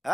Oke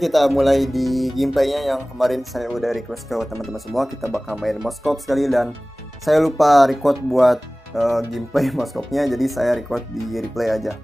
kita mulai di gameplaynya yang kemarin saya udah request ke teman-teman semua. Kita bakal main Moskop sekali dan saya lupa record buat uh, gameplay Moskopnya jadi saya record di replay aja.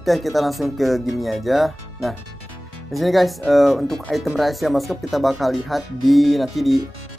Oke kita langsung ke gamenya aja. Nah di sini guys uh, untuk item rahasia Moskop kita bakal lihat di nanti di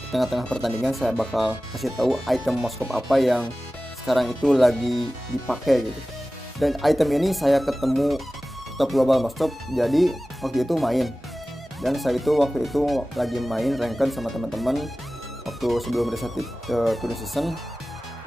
tengah-tengah pertandingan saya bakal kasih tahu item Moskop apa yang sekarang itu lagi dipakai gitu. Dan item ini saya ketemu top global Moskop jadi waktu itu main. Dan saya itu waktu itu lagi main ranked sama teman-teman waktu sebelum reset uh, turun season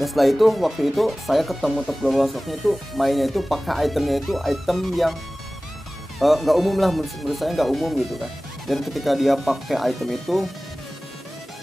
dan setelah itu waktu itu saya ketemu top global stocknya itu mainnya itu pakai itemnya itu item yang nggak uh, umum lah menurut, menurut saya nggak umum gitu kan. Dan ketika dia pakai item itu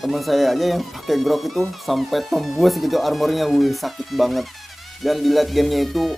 teman saya aja yang pakai grok itu sampai tembus gitu armornya wih sakit banget. Dan di late gamenya itu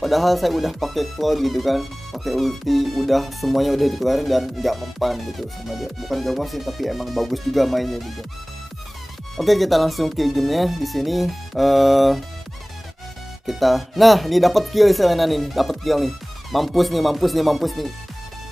padahal saya udah pakai cloud gitu kan pakai ulti udah semuanya udah dikeluarin dan nggak mempan gitu sama dia. Bukan gak sih tapi emang bagus juga mainnya juga oke kita langsung ke gamenya di sini uh, kita nah ini dapat kill Selena nih dapat kill nih. Mampus nih mampus nih mampus nih.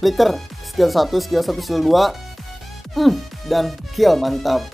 Flicker skill 1 skill 1 skill 2 hmm, dan kill mantap.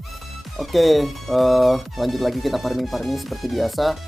Oke uh, lanjut lagi kita farming farming seperti biasa.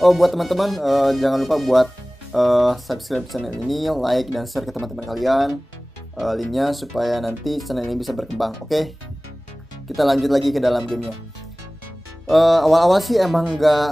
Oh buat teman-teman uh, jangan lupa buat uh, subscribe channel ini, like dan share ke teman-teman kalian uh, linknya supaya nanti channel ini bisa berkembang. Oke, okay? Kita lanjut lagi ke dalam gamenya. Awal-awal uh, sih emang nggak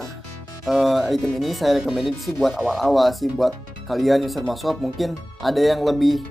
uh, item ini saya rekomendasi sih buat awal-awal sih buat kalian user masuk. Mungkin ada yang lebih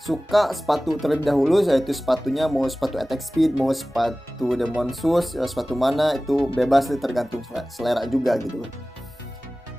suka sepatu terlebih dahulu yaitu sepatunya mau sepatu attack speed mau sepatu demon sus ya, sepatu mana itu bebas tergantung selera juga gitu.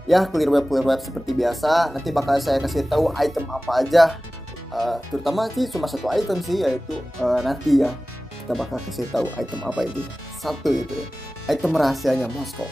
Ya clear web clear web seperti biasa. Nanti bakal saya kasih tahu item apa aja uh, terutama sih cuma satu item sih yaitu uh, nanti ya kita bakal kasih tahu item apa itu. Satu itu ya. item rahasianya Moskow.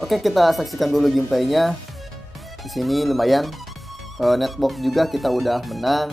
Oke kita saksikan dulu gameplaynya. Di sini lumayan uh, netbox juga kita udah menang.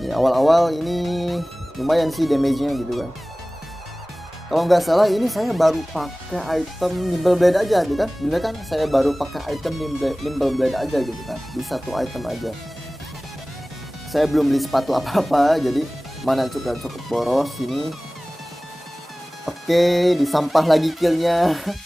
Ini awal-awal ini lumayan sih damage-nya gitu kan kalau nggak salah ini saya baru pakai item nimble blade aja gitu kan? Bener kan? Saya baru pakai item nimble, nimble blade aja gitu kan? Di satu item aja. Saya belum beli sepatu apa-apa jadi mana cukup cukup boros ini. Oke disampah lagi killnya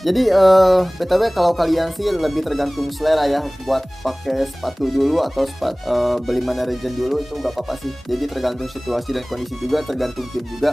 jadi uh, btw kalau kalian sih lebih tergantung selera ya buat pakai sepatu dulu atau sepat uh, beli mana region dulu itu nggak apa-apa sih. Jadi tergantung situasi dan kondisi juga tergantung tim juga.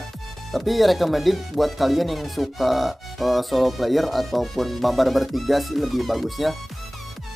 Tapi recommended buat kalian yang suka uh, solo player ataupun mabar bertiga sih lebih bagusnya.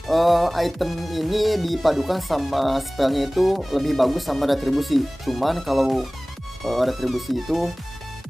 Uh, item ini dipadukan sama spellnya itu lebih bagus sama retribusi. Cuman kalau uh, retribusi itu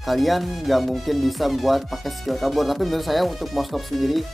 kalian nggak mungkin bisa buat pakai skill kabur. Tapi menurut saya untuk Moskop sendiri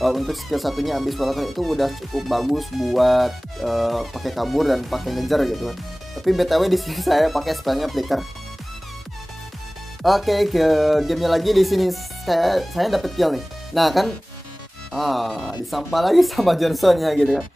uh, untuk skill satunya habis balatan itu udah cukup bagus buat uh, pakai kabur dan pakai ngejar gitu. Tapi btw di sini saya pakai spellnya flicker. Oke ke gamenya lagi di sini. Saya saya dapat kill nih. Nah kan ah disampah lagi sama Johnson ya gitu kan.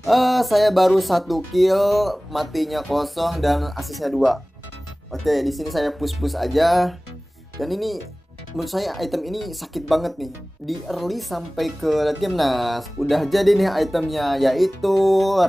Uh, saya baru satu kill matinya kosong dan asisnya dua Oke, di sini saya push-push aja. Dan ini menurut saya item ini sakit banget nih. Di early sampai ke. Nah, udah jadi nih itemnya yaitu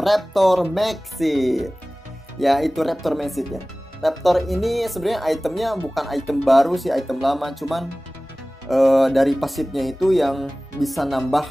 Raptor Maxit. Ya, itu Raptor Maxit ya. Raptor ini sebenarnya itemnya bukan item baru sih, item lama, cuman uh, dari pasifnya itu yang bisa nambah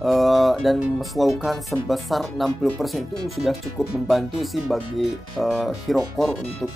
uh, dan meslowkan sebesar 60% itu sudah cukup membantu sih bagi uh, hero core untuk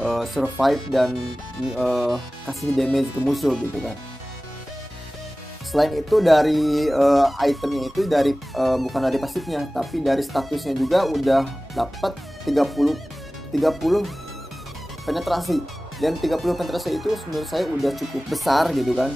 uh, survive dan uh, kasih damage ke musuh gitu kan. Selain itu dari uh, itemnya itu dari uh, bukan dari pasifnya tapi dari statusnya juga udah dapat 30 30 penetrasi. Dan 30 penetrasi itu menurut saya udah cukup besar gitu kan.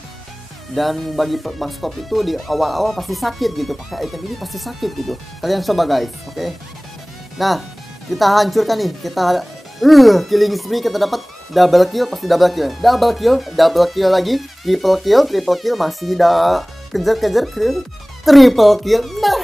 Dan bagi maskop itu di awal-awal pasti sakit gitu pakai item ini pasti sakit gitu. Kalian coba guys oke? Okay? nah kita hancurkan nih kita uh killing spree kita dapat double kill pasti double kill. Double kill double kill lagi. Triple kill triple kill masih da kejar kejar kill. Triple kill nah.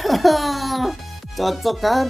Cocok kan?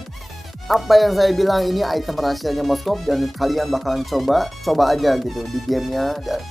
Apa yang saya bilang ini item rahasianya Moskov dan kalian bakalan coba coba aja gitu di gamenya dan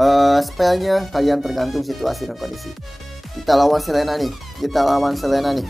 uh, spellnya kalian tergantung situasi dan kondisi. Kita lawan Selena nih kita lawan Selena nih.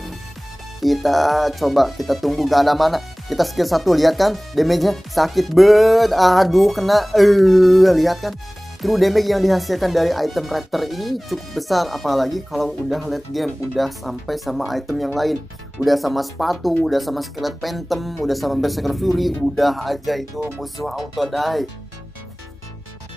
Kita coba kita tunggu gak ada mana kita skill satu lihat kan? Damage-nya sakit banget. Aduh kena. Eh lihat kan? True damage yang dihasilkan dari item raptor ini cukup besar. Apalagi kalau udah late game udah sampai sama item yang lain. Udah sama sepatu udah sama skelet phantom udah sama berserker fury udah aja itu musuh auto die.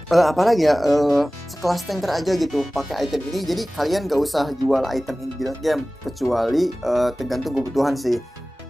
Uh, apalagi ya? Uh, sekelas tanker aja gitu pakai item ini. Jadi kalian gak usah jual item ini di game. Kecuali uh, tergantung kebutuhan sih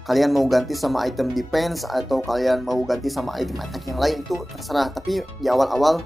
kalian mau ganti sama item defense atau kalian mau ganti sama item attack yang lain itu terserah. Tapi di awal-awal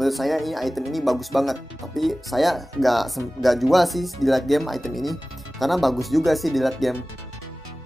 menurut saya ini item ini bagus banget. Tapi saya nggak nggak jual sih di late game item ini karena bagus juga sih di late game.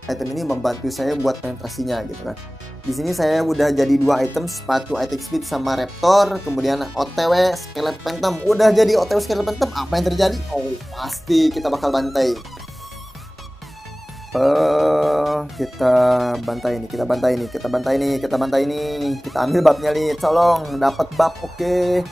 Item ini membantu saya buat penetrasinya gitu kan. Di sini saya udah jadi dua item sepatu attack speed sama raptor kemudian otw skelet phantom. Udah jadi otw skelet phantom apa yang terjadi? Oh pasti kita bakal bantai Uh, kita bantai ini, kita bantai ini, kita bantai ini, kita bantai ini. Kita ambil babnya nih, colong. Dapat bab, oke. Okay.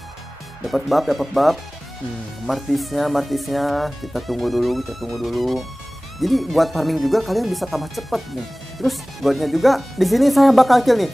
Dapat bab, dapat bab. Hmm, martisnya, martisnya. Kita tunggu dulu, kita tunggu dulu. Jadi buat farming juga kalian bisa tambah cepet nih. Terus buatnya juga di sini saya bakal kill nih.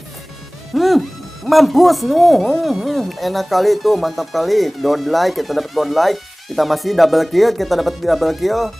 Hmm, mampus nu. Hmm, hmm, enak kali tuh, mantap kali. Godlike, kita dapat godlike. Kita masih double kill, kita dapat double kill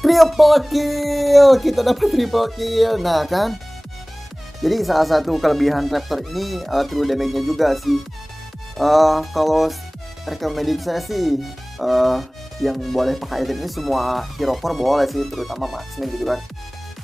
triple kill. Kita dapat triple kill. Nah kan? Jadi salah satu kelebihan Raptor ini uh, true damage-nya juga sih. Uh, kalau recommended saya sih uh, yang boleh pakai item ini semua hero core boleh sih terutama marksman gitu kan.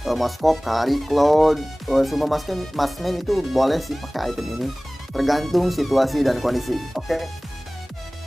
Uh, Moskop, Kari, Cloud uh, semua marksman, marksman itu boleh sih pakai item ini. Tergantung situasi dan kondisi. Oke? okay?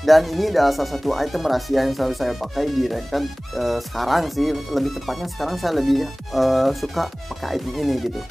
Dan ini adalah salah satu item rahasia yang selalu saya pakai di Redcard uh, sekarang sih. Lebih tepatnya sekarang saya lebih uh, suka pakai item ini gitu.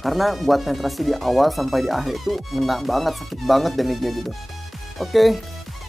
Karena buat penetrasi di awal sampai di akhir itu ngena banget sakit banget damage-nya gitu. Oke okay,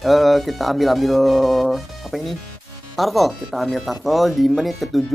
eh, kita ambil ambil apa ini? Turtle. Kita ambil turtle di menit ke-7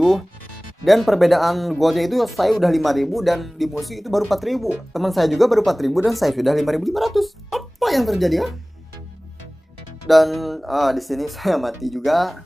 dan perbedaan goldnya itu saya udah 5000 dan di musuh itu baru 4000 teman saya juga baru 4000 dan saya sudah 5500 apa yang terjadi ya dan uh, di sini saya mati juga.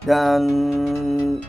Dan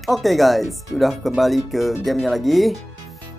oke okay guys. Udah kembali ke gamenya lagi.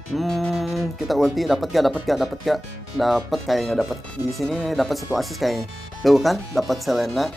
Hmm kita ulti. Dapat gak dapat gak dapat gak dapat kayaknya. Dapat di sini. Dapat satu asis kayaknya. Tuh kan? Dapat Selena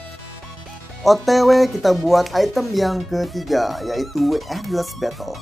OTW kita buat item yang ketiga yaitu Endless Battle.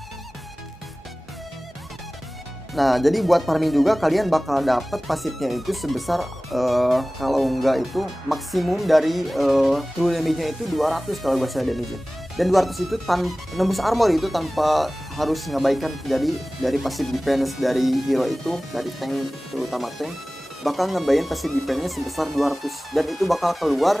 Nah, jadi buat farming juga kalian bakal dapat pasifnya itu sebesar uh, kalau enggak itu maksimum dari uh, true damage-nya itu 200 kalau bahasa damage -nya. Dan 200 itu tan nembus armor itu tanpa harus ngabaikan jadi dari pasif defense dari hero itu, dari tank terutama tank bakal ngebayin pasif defense-nya sebesar 200 dan itu bakal keluar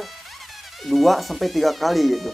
2 sampai 3 kali gitu.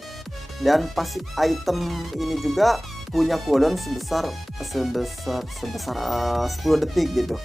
Dan pasif item ini juga punya cooldown sebesar sebesar sebesar uh, 10 detik gitu.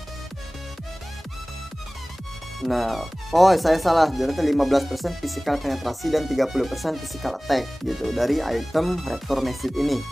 Nah, oh saya salah, ternyata 15% physical penetrasi dan 30% physical attack gitu dari item Raptor Massive ini.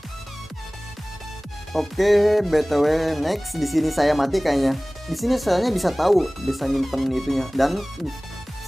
Oke, BTW next di sini saya mati kayaknya. Di sini soalnya bisa tahu, bisa nyimpen itunya dan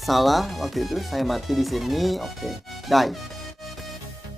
salah waktu itu saya mati di sini oke okay. die.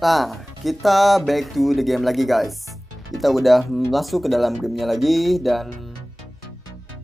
Nah kita back to the game lagi guys. Kita udah masuk ke dalam gamenya lagi dan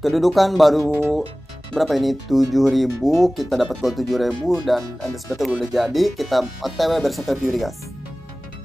kedudukan baru berapa ini? 7000 kita dapat gold 7000 dan Endless Battle udah jadi. Kita otw berserta Fury guys.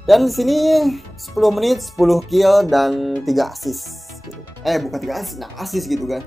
Dan di sini 10 menit 10 kill dan 3 assist gitu. eh bukan 3 assist nah assist gitu kan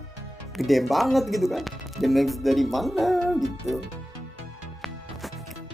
gede banget gitu kan. Damage dari mana gitu.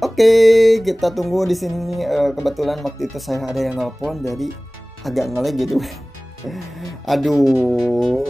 Oke okay, kita tunggu di sini uh, kebetulan waktu itu saya ada yang nelpon jadi agak ngelag gitu. Aduh.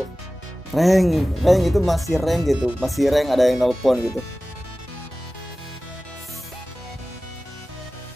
Rank rank itu masih rank gitu masih rank ada yang nelpon gitu.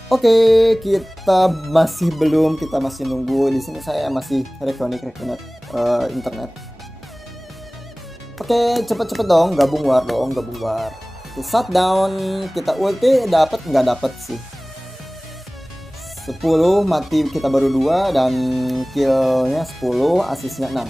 Oke, kita masih belum, kita masih nunggu. Di sini saya masih rekonik rekonek uh, internet. Oke, cepet-cepet dong, gabung war dong, gabung war. Kita shutdown, kita ulti dapat nggak dapat sih. 10 mati kita baru dua dan killnya 10, asisnya 6.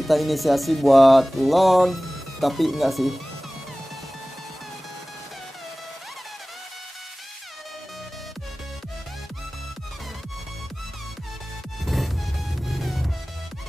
Kita inisiasi buat Lord, tapi enggak sih.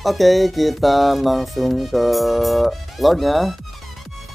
Oke, kita langsung ke Lordnya.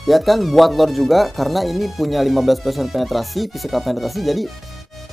Lihat kan buat Lord juga karena ini punya 15% penetrasi, physical penetrasi jadi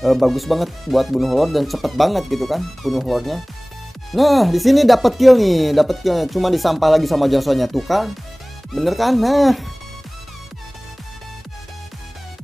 e, bagus banget buat bunuh Lord dan cepet banget gitu kan bunuh Lordnya. Nah, di sini dapat kill nih, dapat kill cuma disampah lagi sama Johnsonnya tuh kan. Bener kan? Nah.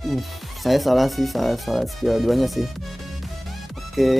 Uh, saya salah sih, saya salah skill duanya sih. Oke,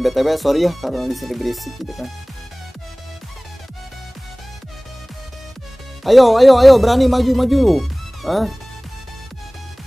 BTW sorry ya karena di sini berisik gitu kan. Ayo, ayo, ayo, berani maju, maju. Hah?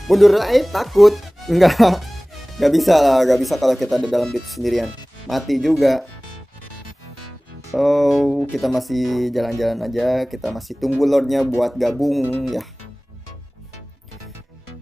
Mundur eh takut. Enggak. Enggak bisa lah, enggak bisa kalau kita ada dalam itu sendirian. Mati juga. Oh, kita masih jalan-jalan aja. Kita masih tunggu lordnya buat gabung ya.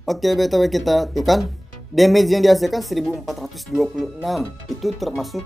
Oke, btw kita tuh kan damage yang dihasilkan 1426 itu termasuk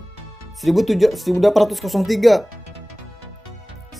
1703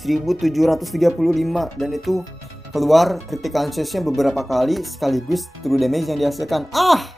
1735 dan itu keluar critical chance-nya beberapa kali sekaligus true damage yang dihasilkan. Ah!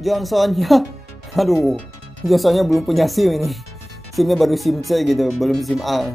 Johnsonnya aduh, Johnsonnya belum punya SIM ini. SIMnya baru SIM C gitu, belum SIM A.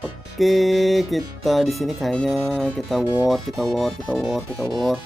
Oke, kita di sini kayaknya kita war, kita war, kita war, kita war.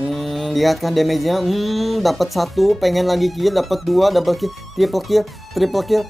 Hmm, lihat kan damage-nya. Hmm, dapat satu, pengen lagi kill, dapat dua, double kill, triple kill, triple kill.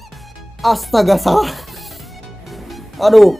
Astaga salah. Aduh,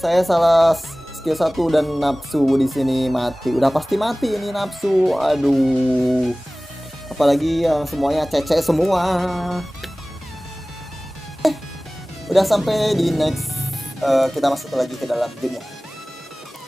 saya salah skill satu dan nafsu di sini mati. Udah pasti mati ini nafsu. Aduh. Apalagi yang semuanya cece semua. Eh, udah sampai di next uh, kita masuk lagi ke dalam game.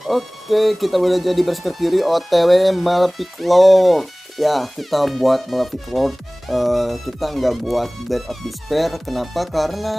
Oke, kita udah jadi Berserker OTW Malefic Lord ya kita buat Malefic Lord uh, kita nggak buat Dead of Despair. Kenapa? Karena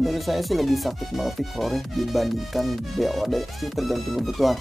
menurut saya sih lebih sakit Malefic Lord ya, dibandingkan BOD sih tergantung kebutuhan.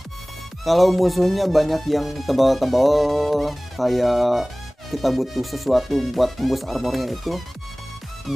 Kalau musuhnya banyak yang tebal-tebal kayak kita butuh sesuatu buat tembus armornya itu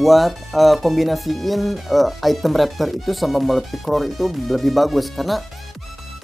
buat uh, kombinasiin uh, item Raptor itu sama Malefic Roar itu lebih bagus. Karena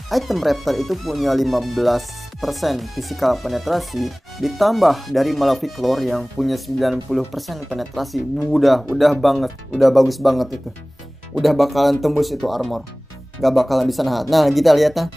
item Raptor itu punya 15 physical penetrasi ditambah dari Malefic Lore yang punya 90% penetrasi. Udah udah banget udah bagus banget itu. Udah bakalan tembus itu armor. Gak bakalan bisa nah kita lihat nah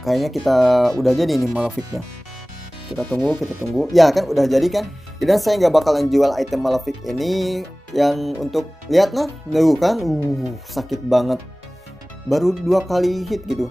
kayaknya kita udah jadi nih Maleficnya kita tunggu kita tunggu. Ya kan udah jadi kan? Dan saya nggak bakalan jual item Malefic ini yang untuk lihat nah. Dulu kan? Uh sakit banget. Baru dua kali hit gitu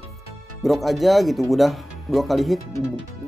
grok aja gitu udah dua kali hit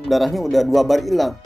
darahnya udah dua bar hilang.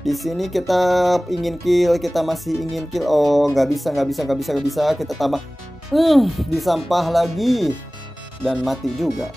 Di sini kita ingin kill kita masih ingin kill. Oh nggak bisa nggak bisa nggak bisa nggak bisa. Kita tambah hmm disampah lagi. Dan mati juga.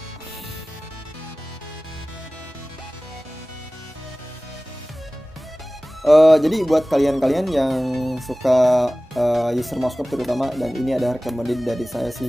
Uh, jadi buat kalian-kalian yang suka uh, user mouse terutama dan ini ada recommended dari saya sih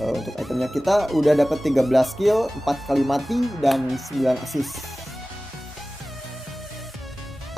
uh, untuk itemnya kita udah dapat 13 skill 4 kali mati dan 9 assist.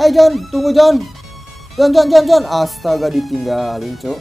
Hai John tunggu John. John John John John. Astaga ditinggalin cuk.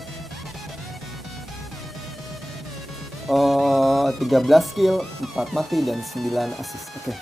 Uh, 13 skill 4 mati dan 9 assist. Oke. Okay.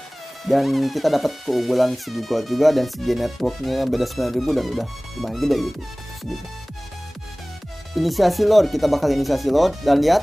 dan kita dapat keunggulan segi gold juga dan segi networknya beda 9000 dan udah lumayan gede gitu segitu inisiasi lord kita bakal inisiasi lord. Dan lihat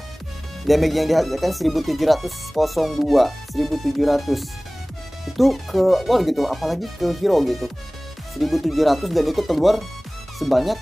damage yang dihasilkan 1702 1700 itu ke luar gitu apalagi ke hero gitu. 1700 dan itu keluar sebanyak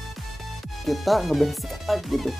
kita ngebasic attack gitu.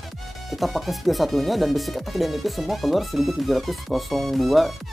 Kita pakai skill satunya dan basic attack dan itu semua keluar 1702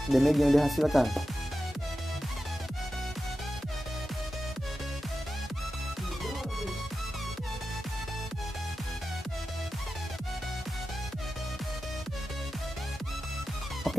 damage yang dihasilkan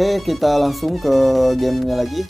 Oke, kita langsung ke gamenya lagi.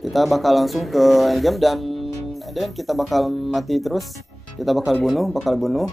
Kita bakal langsung ke endgame dan dan kita bakal mati terus. Kita bakal bunuh, bakal bunuh.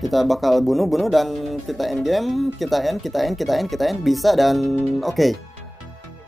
Kita bakal bunuh, bunuh dan kita end game, kita end, kita end, kita end, kita end bisa dan oke. Okay.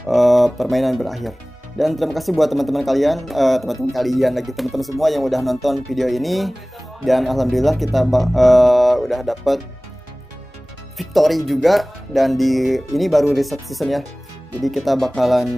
Uh, permainan berakhir. Dan terima kasih buat teman-teman kalian, uh, teman-teman kalian lagi teman-teman semua yang udah nonton video ini dan alhamdulillah kita uh, udah dapat victory juga dan di ini baru reset season ya jadi kita bakalan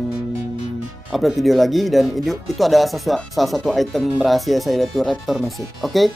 upload video lagi dan itu, itu adalah salah satu item rahasia saya yaitu Raptor Message. Oke, okay?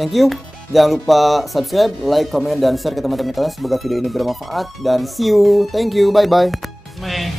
thank you. Jangan lupa subscribe, like, comment, dan share ke teman-teman kalian semoga video ini bermanfaat dan see you. Thank you. Bye bye. Smash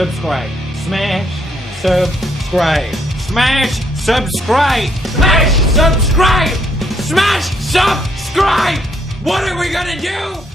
subscribe. Smash subscribe. Smash subscribe. Smash subscribe. Smash subscribe. What are we gonna do?